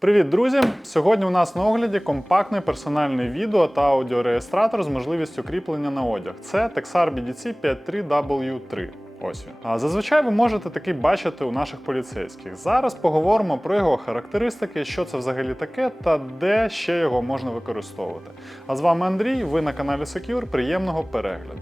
Привіт, друзі! Сьогодні у нас на огляді компактний персональний відео та аудіореєстратор з можливістю кріплення на одяг. Це Texar BDC 53W3. Ось він. А зазвичай ви можете такий бачити у наших поліцейських. Зараз поговоримо про його характеристики, що це взагалі таке та де ще його можна використовувати. А з вами Андрій, ви на каналі Secure. Приємного перегляду.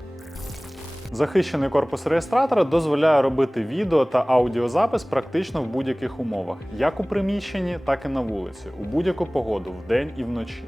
Захищений корпус реєстратора дозволяє робити відео та аудіозапис практично в будь-яких умовах, як у приміщенні, так і на вулиці, у будь-яку погоду, вдень і вночі.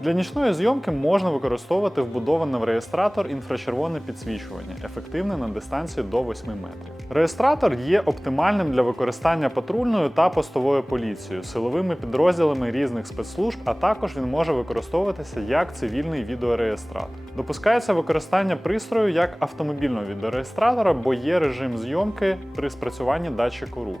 Для нічної зйомки можна використовувати вбудоване в реєстратор інфрачервоне підсвічування, ефективне на дистанції до 8 метрів. Реєстратор є оптимальним для використання патрульною та постовою поліцією, силовими підрозділами різних спецслужб, а також він може використовуватися як цивільний відеореєстратор. Допускається використання пристрою як автомобільного відеореєстратора, бо є режим зйомки при спрацюванні датчику руху.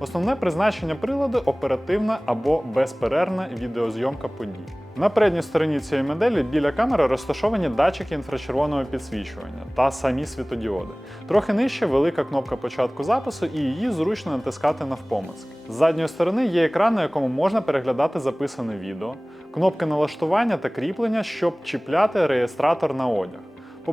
Основне призначення приладу оперативна або безперервна відеозйомка подій. На передній стороні цієї моделі біля камери розташовані датчики інфрачервоного підсвічування та самі світодіоди. Трохи нижче велика кнопка початку запису і її зручно натискати навпомацьки. З задньої сторони є екран, на якому можна переглядати записане відео, кнопки налаштування та кріплення, щоб чіпляти реєстратор на одяг. По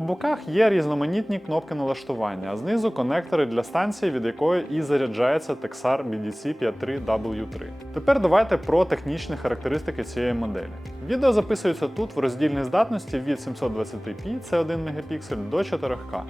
боках є різноманітні кнопки налаштування, а знизу конектори для станції, від якої і заряджається Texar BDC 53W3. Тепер давайте про технічні характеристики цієї моделі. Відео записується тут в роздільній здатності від 720p, це 1 Мп, до 4К.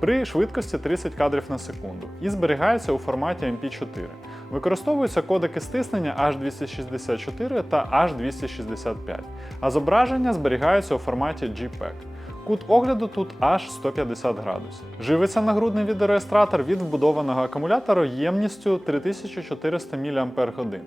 При швидкості 30 кадрів на секунду і зберігається у форматі MP4. Використовуються кодеки стиснення H264 та H265, а зображення зберігаються у форматі JPEG. Кут огляду тут аж 150 градусів. Живиться нагрудний відеореєстратор від вбудованого акумулятора ємністю 3400 мАч.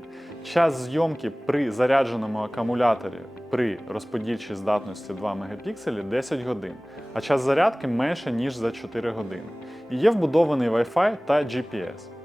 Час зйомки при зарядженому акумуляторі при розподільчій здатності 2 Мп 10 годин, а час зарядки менше ніж за 4 години. І є вбудований Wi-Fi та GPS.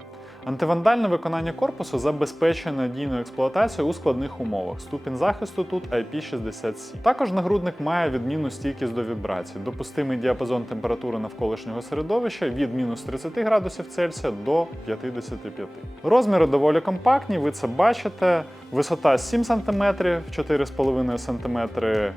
Антивандальне виконання корпусу забезпечує надійну експлуатацію у складних умовах. Ступінь захисту тут IP67. Також нагрудник має відмінну стійкість до вібрацій, допустимий діапазон температури навколишнього середовища від мінус 30 градусів Цельсія до 55. Розміри доволі компактні, ви це бачите. Висота 7 см, 4,5 см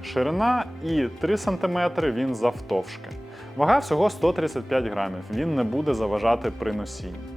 ширина і 3 см він завтовшки. Вага всього 135 грамів, він не буде заважати при носінні.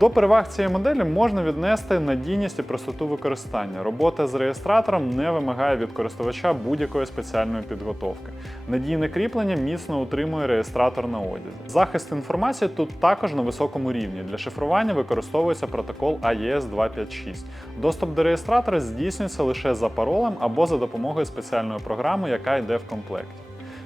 До переваг цієї моделі можна віднести надійність і простоту використання. Робота з реєстратором не вимагає від користувача будь-якої спеціальної підготовки. Надійне кріплення міцно утримує реєстратор на одязі. Захист інформації тут також на високому рівні. Для шифрування використовується протокол AES 256. Доступ до реєстратора здійснюється лише за паролем або за допомогою спеціальної програми, яка йде в комплекті.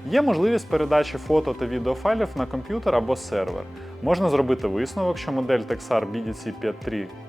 Є можливість передачі фото та відеофайлів на комп'ютер або сервер. Можна зробити висновок, що модель Texar BDC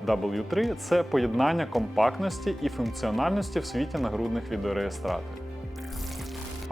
53W3 це поєднання компактності і функціональності в світі нагрудних відеореєстраторів.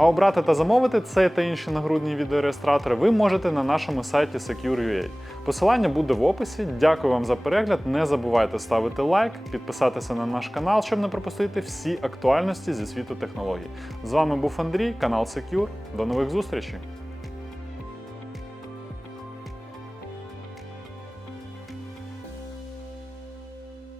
А обрати та замовити цей та інші нагрудні відеореєстратори ви можете на нашому сайті Secure.ua. Посилання буде в описі. Дякую вам за перегляд. Не забувайте ставити лайк, підписатися на наш канал, щоб не пропустити всі актуальності зі світу технологій. З вами був Андрій, канал Secure. До нових зустрічей!